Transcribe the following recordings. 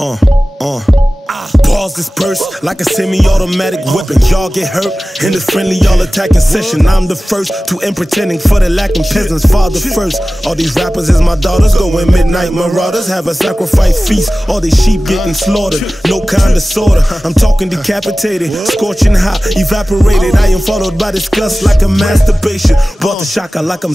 uh, uh. Pause this purse like a semi-automatic weapon. Y'all get hurt in the friendly, y'all attacking session. I'm the first to end pretending for the lacking peasants. Father first. All these rappers is my daughters. Going midnight marauders. Have a sacrifice feast. All these sheep getting slaughtered. No kind of sorta. I'm talking decapitated, scorching hot, evaporated. I am followed by disgust like a masturbation. Brought the shaka like I'm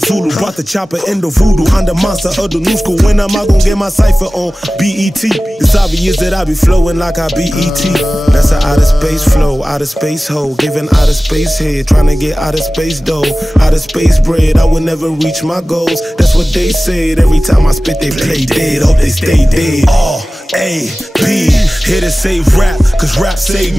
Zulu. Brought the chopper in the voodoo. I'm the monster of the new school. When am I gonna get my cipher on BET? It's obvious that I be flowing like I BET. That's an outer space flow, outer space hole. Giving outer space head, trying to get outer space dough. Outer space bread, I will never reach my goals. That's what they said. Every time I spit, they play dead. Hope they stay dead. R A P, here to save rap, cause rap saved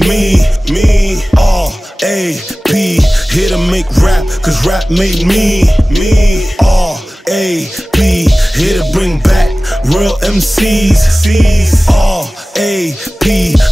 me. Me. R A P, here to make rap, cause rap made me. Me. R A P, here to bring back real MCs. C's. R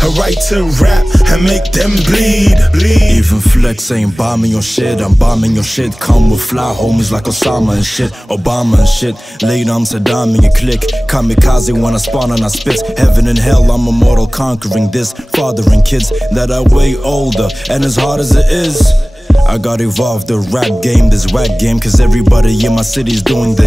A right to rap and make them bleed. Bleed. Even flex ain't bombing your shit, I'm bombing your shit. Come with fly homies like Osama and shit, Obama and shit. Late Amsterdam in your click. Kamikaze when I spawn and I spit. Heaven and hell, I'm immortal, conquering this. Fathering kids that are way older, and as hard as it is. I got evolved the rap game, this rap game, cause everybody in my city's doing the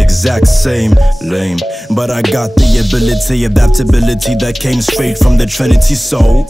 exact same. Lame. But I got the ability, adaptability that came straight from the Trinity. So,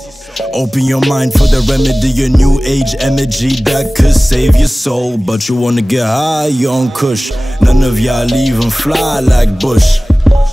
open your mind for the remedy, a new age energy that could save your soul. But you wanna get high on Kush. None of y'all even fly like Bush.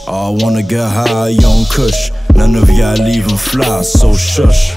I wanna get high on Kush. None of y'all even fly, so shush.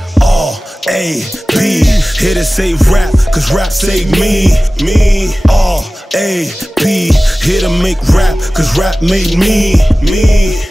A P, here to save rap, cause rap saved me. Me. R A P, here to make rap, cause rap made me. Me.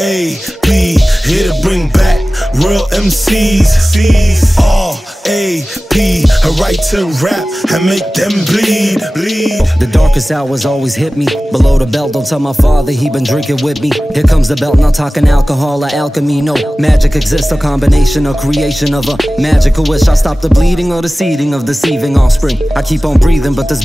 A P, here to bring back real MCs. C's. R A A right to rap and make them bleed. Bleed. The darkest hours always hit me. Below the belt, don't tell my father he been drinking with me. Here comes the belt, not talking alcohol or alchemy. No magic exists, a combination or creation of a magical wish. I stop the bleeding or the seeding of deceiving offspring. I keep on breathing, but this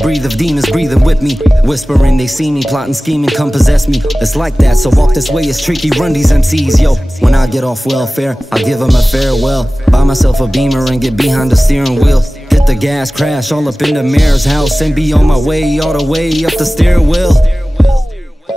breathe of demons breathing with me. Whispering, they see me, plotting, scheming, come possess me. It's like that, so walk this way, it's tricky. Run these MCs, yo. When I get off welfare, I give them a farewell. Buy myself a beamer and get behind the steering wheel. Hit the gas, crash all up in the mayor's house, and be on my way all the way up the stairwell.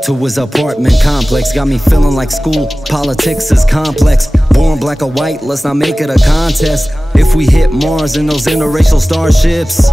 To his apartment complex, got me feeling like school. Politics is complex. Born black or white, let's not make it a contest. If we hit Mars in those interracial starships.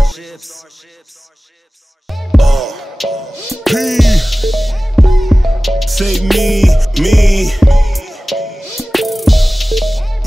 P. Say me, me.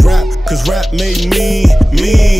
Rap, cause rap made me, me.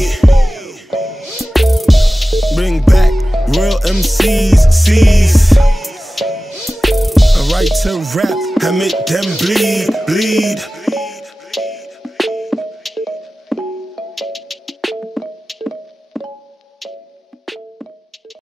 To rap and make them bleed, bleed.